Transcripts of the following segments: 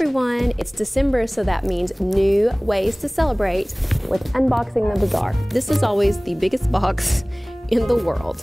everyone, it's December, so that means new ways to celebrate with Unboxing the Bizarre. This is always the biggest box in the world.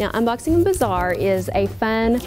Now, Unboxing the Bizarre is a fun,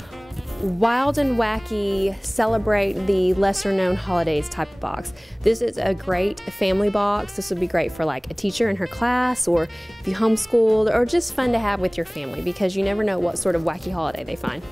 wild and wacky, celebrate the lesser known holidays type of box. This is a great family box. This would be great for like a teacher in her class or if you homeschooled or just fun to have with your family because you never know what sort of wacky holiday they find.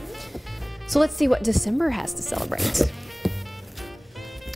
So let's see what December has to celebrate.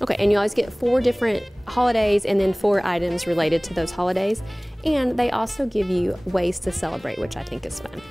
Okay, and you always get four different holidays and then four items related to those holidays. And they also give you ways to celebrate, which I think is fun.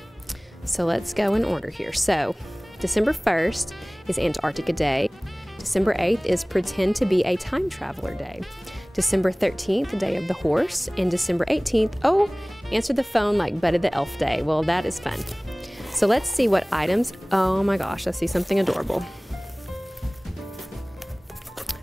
So let's go in order here. So December 1st is Antarctica Day. December 8th is Pretend to be a Time Traveler Day. December 13th, Day of the Horse. And December 18th, oh, answer the phone like Buddy the Elf Day. Well, that is fun. So let's see what items. Oh my gosh, I see something adorable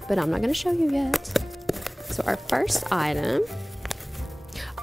but I'm not going to show you yet. So our first item,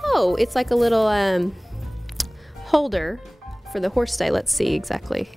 oh, it's like a little um, holder for the horse day. Let's see exactly.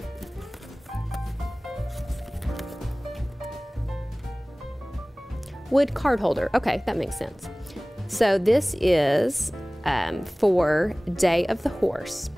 Wood card holder. Okay, that makes sense. So this is um, for Day of the Horse.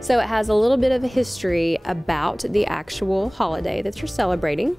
So it has a little bit of a history about the actual holiday that you're celebrating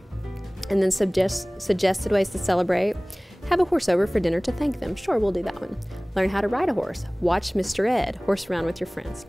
and then suggest, suggested ways to celebrate. Have a horse over for dinner to thank them. Sure, we'll do that one. Learn how to ride a horse. Watch Mr. Ed. Horse around with your friends.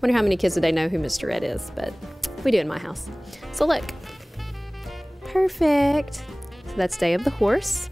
Wonder how many kids today know who Mr. Ed is, but we do in my house. So look. Perfect. So that's Day of the Horse.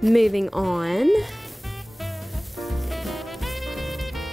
Moving on.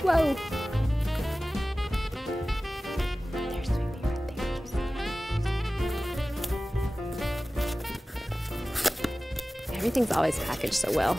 Whoa. Everything's always packaged so well.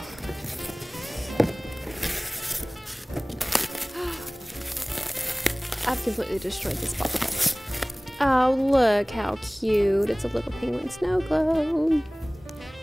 I've completely destroyed this box. Oh, look how cute. It's a little penguin snow globe.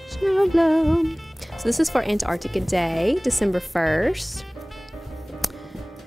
Snow globe. So this is for Antarctica Day, December 1st.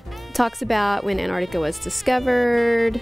It talks about when Antarctica was discovered,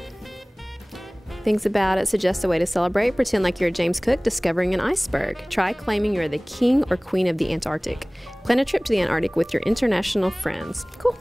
Things about it suggest a way to celebrate. Pretend like you're James Cook discovering an iceberg. Try claiming you're the king or queen of the Antarctic. Plan a trip to the Antarctic with your international friends. Cool.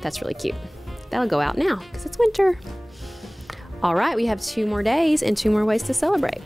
That's really cute. That'll go out now because it's winter. All right, we have two more days and two more ways to celebrate.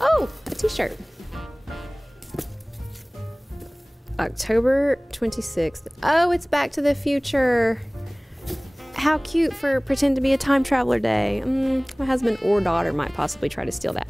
Oh, a t-shirt. October 26th. Oh, it's Back to the Future how cute for pretend to be a time traveler day. Mm, my husband or daughter might possibly try to steal that.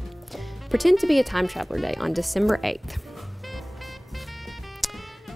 Pretend to be a time traveler day on December 8th.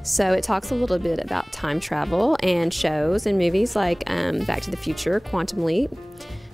So it talks a little bit about time travel and shows and movies like um, Back to the Future, Quantum Leap.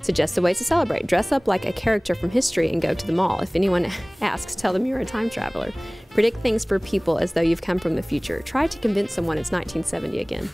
Suggests the ways to celebrate. Dress up like a character from history and go to the mall. If anyone asks, tell them you're a time traveler. Predict things for people as though you've come from the future. Try to convince someone it's 1970 again.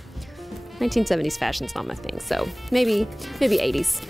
1970s fashion's not my thing, so maybe maybe 80s.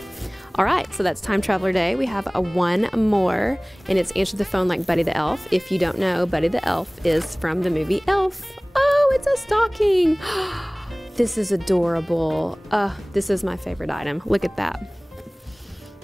All right, so that's Time Traveler Day. We have a one more, and it's Answer the Phone like Buddy the Elf. If you don't know, Buddy the Elf is from the movie Elf. Oh, it's a stocking. this is adorable. Uh, this is my favorite item. Look at that.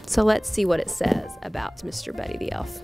So let's see what it says about Mr. Buddy the Elf.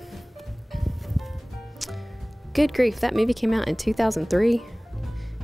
Good grief, that movie came out in 2003.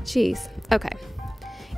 Jeez. Okay.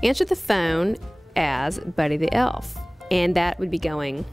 Answer the phone as Buddy the Elf. And that would be going,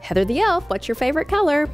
Heather the Elf, what's your favorite color?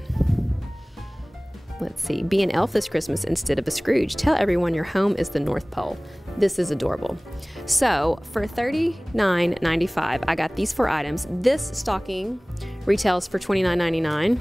Let's see, be an elf this Christmas instead of a Scrooge. Tell everyone your home is the North Pole. This is adorable. So for $39.95, I got these four items. This stocking retails for $29.99.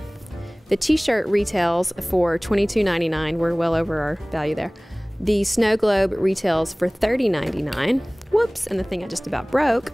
The t-shirt retails for $22.99. We're well over our value there. The snow globe retails for $30.99 whoops, and the thing I just about broke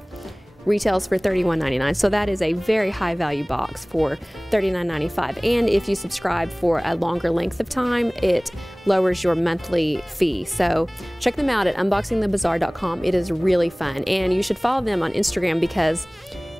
retails for $31.99. So that is a very high value box for $39.95. And if you subscribe for a longer length of time, it lowers your monthly fee. So check them out at unboxingthebizarre.com. It is really fun. And you should follow them on Instagram because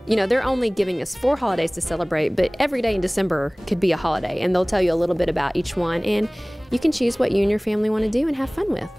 you know, they're only giving us four holidays to celebrate, but every day in December could be a holiday, and they'll tell you a little bit about each one, and you can choose what you and your family want to do and have fun with.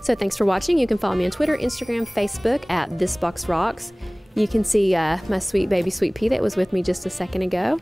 So thanks for watching. You can follow me on Twitter, Instagram, Facebook at This Box Rocks. You can see uh, my sweet baby Sweet Pea that was with me just a second ago.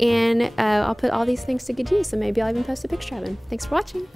And uh, I'll put all these things to good use, and maybe I'll even post a picture of him. Thanks for watching.